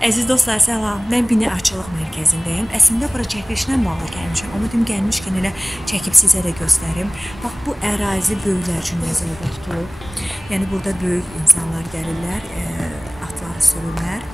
Əziz dostlar, salam. Mən Bini Açılıq Mərkəzindəyəm. Əslində bura çəkilişlə bağlı gəlmişəm. Amma dedim gəlmişkən elə çəkib sizə də göstərim. Bax bu ərazi böyüklər üçün nəzərdə tutulub. Yəni burada böyük insanlar gəlirlər, ə, atları sürürlər.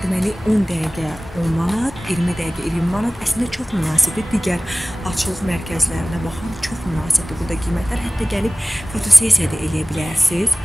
Deməli 10 dəqiqə 10 manat, 20 dəqiqə 20 manat. Əslində çox münasibdir. Digər açılıq mərkəzlərinə baxın, çox münasibdir burada qiymətlər. Hətta gəlib fotosessiya da eləyə bilərsiniz.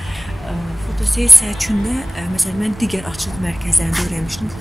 Fotosessiya üçün də məsələn mən digər açılıq mərkəzlərində öyrənmişdim.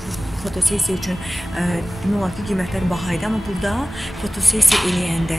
Fotosessiya üçün demək olar ki, qiymətlər baha idi, amma burada fotosessiya eləyəndə,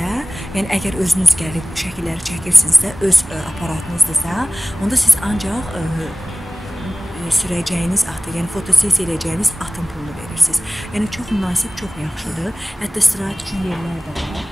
yəni əgər özünüz gəlib şəkilləri çəkirsinizsə, öz aparatınızdırsa, onda siz ancaq sürəcəyiniz atı, yəni fotosessiya edəcəyiniz atın pulunu verirsiniz. Yəni çox münasib, çox yaxşıdır. Hətta istirahət üçün yerlər də var.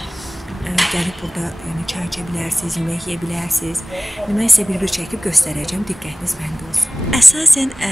Gəlib burada yəni çay içə bilərsiniz, yemək yeyə bilərsiniz. Mən sizə bir-bir çəkib göstərəcəm, diqqətiniz məndə olsun. Əsasən ə,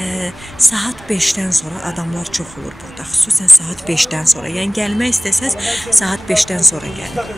saat 5-dən sonra adamlar çox olur burada, xüsusən saat 5-dən sonra. Yəni gəlmək istəsəz saat 5-dən sonra gəlin.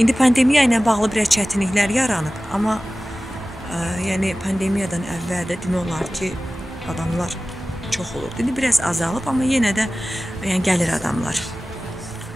İndi pandemiya ilə bağlı biraz çətinliklər yaranıb, amma Ə, yəni pandemiyadan əvvəl də demək olar ki, adamlar çox olurdu. İndi biraz azalıb, amma yenə də yəni gəlir adamlar.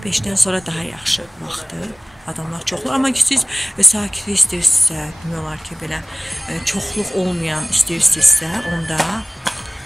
5-dən sonra daha yaxşı vaxtdır. Adamlar çoxlu, amma ki siz sakitlik istəyirsinizsə, demək olar ki, belə ə, çoxluq olmayan istəyirsinizsə, onda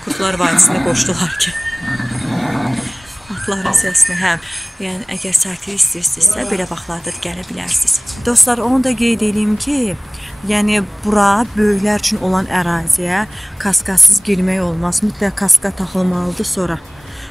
Kurtlar Vadisində qoşdular ki, atların səsini həm, yəni əgər sakitlik istəyirsinizsə, belə vaxtlarda gələ bilərsiniz. Dostlar, onu da qeyd edeyim ki, yəni bura böyüklər üçün olan əraziyə kaskasız girmək olmaz. Mütləq kaska taxılmalıdır sonra.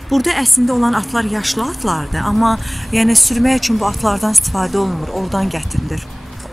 Burada əslində olan atlar yaşlı atlardır, amma yəni sürmək üçün bu atlardan istifadə olunmur, oradan gətirilir.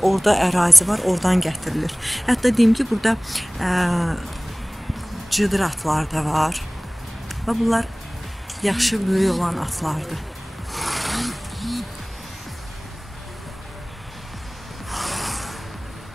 Orda ərazi var, oradan gətirilir. Hətta deyim ki, burada ə, cıdır atlar da var. Və bunlar yaxşı böyük olan atlardır.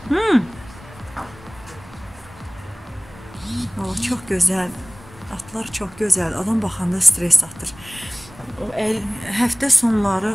Hmm. O çox gözəl. Atlar çox gözəl. Adam baxanda stress atır. El, həftə sonları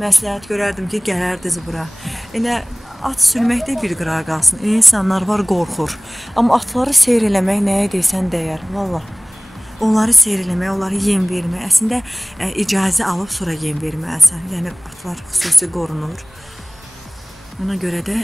məsləhət görərdim ki, gələrdiniz bura. Elə at sürməkdə bir qırağa qalsın. İnsanlar var qorxur. Amma atları seyr eləmək nəyə desən dəyər. Vallah. Onları seyr eləmək, onları yem vermək, əslində ə, icazə alıb sonra yem verməlisən. Yəni atlar xüsusi qorunur. Ona görə də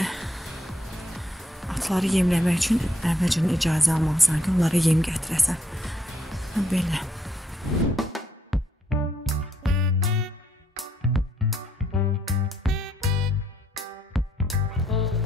atları yemləmək üçün əvvəlcədən icazə almalısan ki, onlara yem gətirəsən. Belə.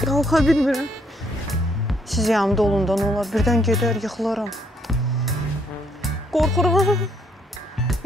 Qalxa bilmirəm. Siz yanımda olundan olar. Birdən gedər, yıxılaram. Qorxuram.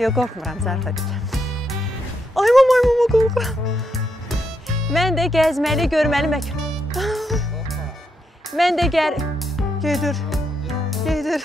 Yox, qorxmuram, zərf edəcəm. Ay mama, ay mama, qorxuram. Mən də gəzməli, görməli məkan. Mən də gəl... Gedir, gedir.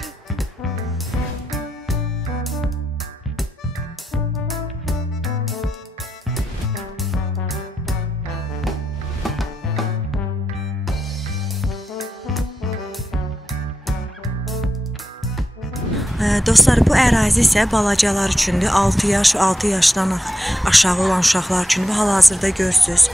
Dostlar, bu ərazi isə balacalar üçündür. 6 yaş, 6 yaşdan aşağı olan uşaqlar üçündür. Hal-hazırda görürsüz,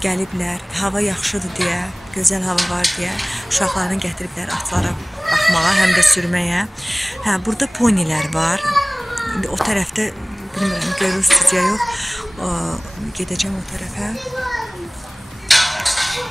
gəliblər. Hava yaxşıdır deyə, gözəl hava var deyə uşaqlarını gətiriblər atlara baxmağa, həm də sürməyə. Hə, burada ponilər var. İndi o tərəfdə bilmirəm görürsüz ya yox. Gedəcəm o tərəfə.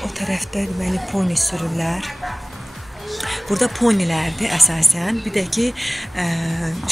O tərəfdə deməli poni sürürlər. Burada ponilərdir əsasən. Bir də ki, ə,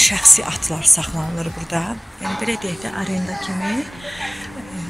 şəxsi atlar saxlanılır burada. Yəni belə deyək də arenda kimi ə,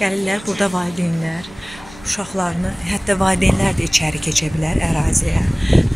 gəlirlər burada valideynlər uşaqlarını, hətta valideynlər də içəri keçə bilər əraziyə.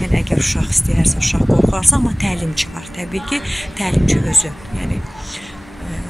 Yəni əgər uşaq istəyərsə, uşaq qorxarsa, amma təlimçi var. Təbii ki, təlimçi özü, yəni ə,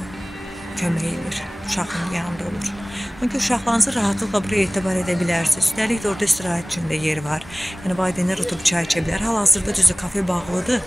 kömək edir, uşağın yanında olur. Çünki uşaqlarınızı rahatlıqla buraya etibar edə bilərsiniz. Üstəlik də orada istirahət üçün də yer var. Yəni valideynlər oturub çay içə bilər. Hal-hazırda düzü kafe bağlıdır,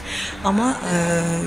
amma ə,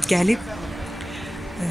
gəlib ə,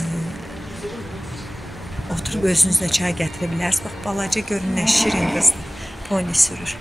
oturub özünüzlə çay gətirə bilərsiniz. Bax balaca görün nə şirin qızdır. Poni sürür.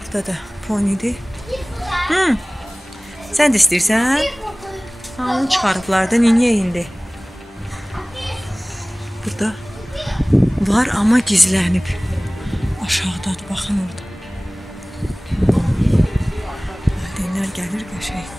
Burada da ponidir. Hmm. Sən də istəyirsən? Ha, onu çıxarıblar da, niyə indi? Burada var amma gizlənib. Aşağıdadır, baxın orada. gəlir qəşəng.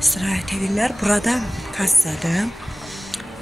İstirahət edirlər. Burada kassadır.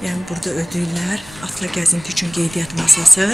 Yəni burada ödəyirlər atla gəzinti üçün qeydiyyat masası.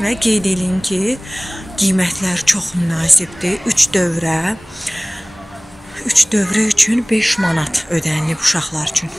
Və qeyd edin ki, qiymətlər çox münasibdir. 3 dövrə 3 dövrə üçün 5 manat ödənilib uşaqlar üçün.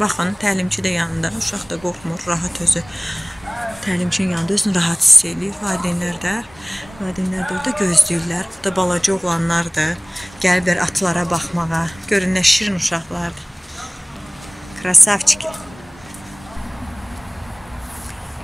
Baxın, təlimçi də yanında, uşaq da qorxmur, rahat özü təlimçinin yanında özünü rahat hiss eləyir. Valideynlər də, valideynlər də orada gözləyirlər. Bu da balaca oğlanlardır. Gəliblər atlara baxmağa. Görün nə şirin uşaqlardır. Krasavçiki.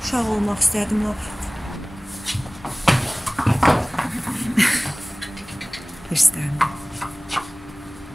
Uşaq olmaq istədim lap. Hirsləndim.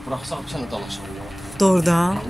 Buraxsaq bir sənə dalaşalım. ya. Doğrudan.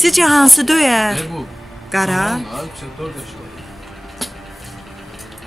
Sizcə hansı döyər? Qara. Ha, 4 yaşında.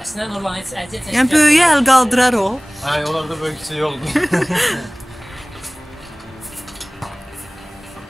Əslində Nurlan heç əziyyət çəkmir. Yəni böyüyə əl qaldırar o. Ha, onlarda bir şey yoktu.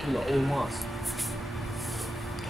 Ulan olmaz.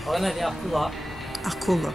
O nə deyə Abdullah? Akulu.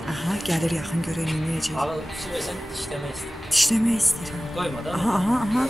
Aha, gəlir yaxın görək nə edəcək. Abi pişirəsən dişləmək istəyir. Dişləmək istəyirəm. Doyma da. Aha, aha, aha.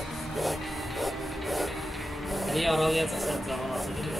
Hələ yaralayacaqsan zaman hazır.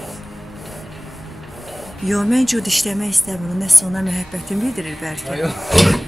Yo, məncə o dişləmək istəmir. Nəsə ona məhəbbətini bildirir bəlkə.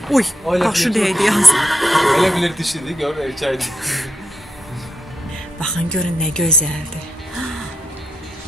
Uy, başı dəydi yalnız. Öyle bilir dişiydi gör erkekti. Baxın görün nə gözəldir.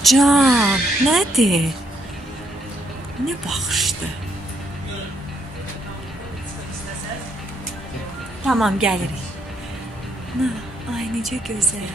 Can, nədir? Nə baxışdı? Tamam, gəlirik. Nə, ay necə gözəl.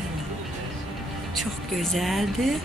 Çox gözəldir.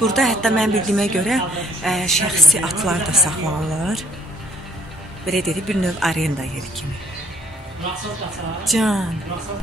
Burada hətta mən bildiyimə görə ə, şəxsi atlar da saxlanılır. Belə dedi, bir növ arenda yeri kimi. Can,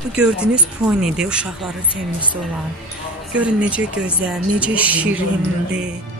bu gördüyünüz ponidir, uşaqların sevimlisi olan. Görün necə gözəl, necə şirindir.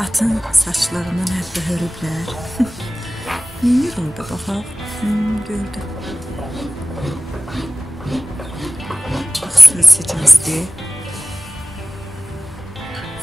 Atın saçlarından hətta hörüblər. Neyir orada baxaq? Hmm, gördüm. Xüsusi cinsdir.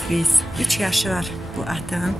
Friz. 3 yaşı var bu atın.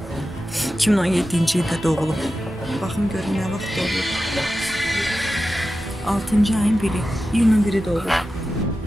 2017-ci ildə doğulub. Baxın görün nə vaxt doğulub. 6-cı ayın 1-i, iyunun 1-i doğulub.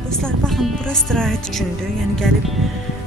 Dostlar, baxın, bura istirahət üçündür. Yəni gəlib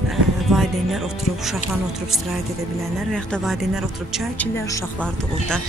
ə, valideynlər oturub, uşaqlarla oturub istirahət edə bilənlər və yaxud da valideynlər oturub çay içirlər, uşaqlar da orada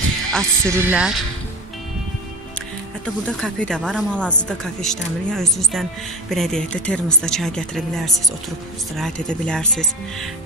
at sürürlər. Hətta burada kafe də var, amma hal-hazırda kafe işləmir. Yəni özünüzdən belə deyək də termosda çay gətirə bilərsiniz, oturub istirahət edə bilərsiniz.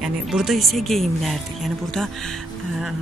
Yəni burada isə geyimlərdir. Yəni burada ə,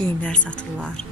geyimlər satırlar.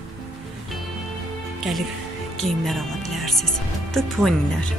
Gəlib geyimlər ala bilərsiniz. Da ponilər.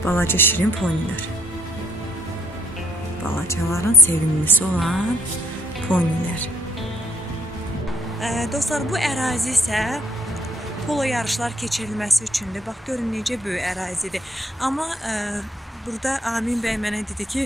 Balaca şirin ponilər. Balacaların sevimlisi olan ponilər. Dostlar, bu ərazi isə polo yarışlar keçirilməsi üçündür. Bax görün necə böyük ərazidir. Amma ə, burada Amin bəy mənə dedi ki,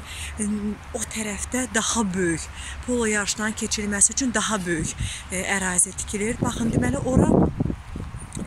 o tərəfdə daha böyük polo yarışlarının keçirilməsi üçün daha böyük ə, ərazi tikilir. Baxın, deməli ora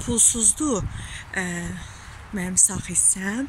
pulsuzdur. Ə, mənim sağ hissəm.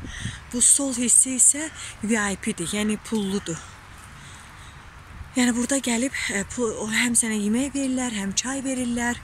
Bu sol hissə isə VIP-dir, yəni pulludur. Yəni burada gəlib ə, pul, həm sənə yemək verirlər, həm çay verirlər.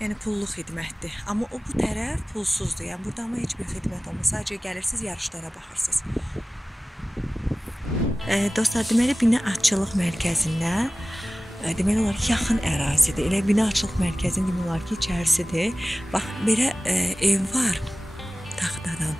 Yəni pullu xidmətdir. Amma o bu tərəf pulsuzdur. Yəni burada amma heç bir xidmət olmur. Sadəcə gəlirsiniz, yarışlara baxırsınız. E, dostlar, deməli bina atçılıq mərkəzinə e, demək olar ki, yaxın ərazidir. Elə bina atçılıq mərkəzinin demək olar ki, içərisidir. Bax, belə e, ev var taxtadan.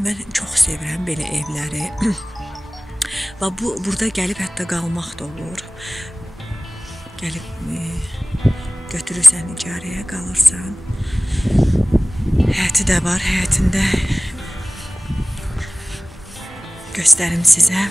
Mən çox sevirəm belə evləri. Və bu burada gəlib hətta qalmaq da olur. Gəlib e, götürürsən icarəyə qalırsan. Həyəti də var, həyətində göstərim sizə.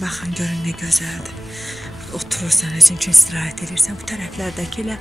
Baxın görün nə gözəldir. Oturursan, özün üçün istirahət edirsən. Bu tərəflərdəki elə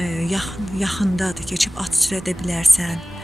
e, yaxın yaxındadır, keçib at sürə də bilərsən.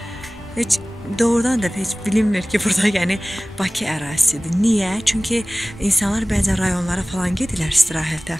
Heç doğrudan da heç bilinmir ki, burada yəni Bakı ərazisidir. Niyə? Çünki insanlar bəzən rayonlara falan gedirlər istirahətə.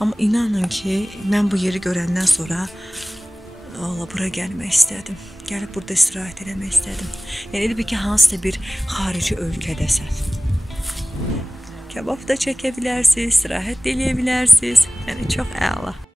Amma inanın ki, mən bu yeri görəndən sonra Allah bura gəlmək istədim. Gəlib burada istirahət eləmək istədim. Yəni elə bil ki, hansısa bir xarici ölkədəsən. Kebab da çəkə bilərsiniz, istirahət də eləyə bilərsiniz. Yəni çox əla.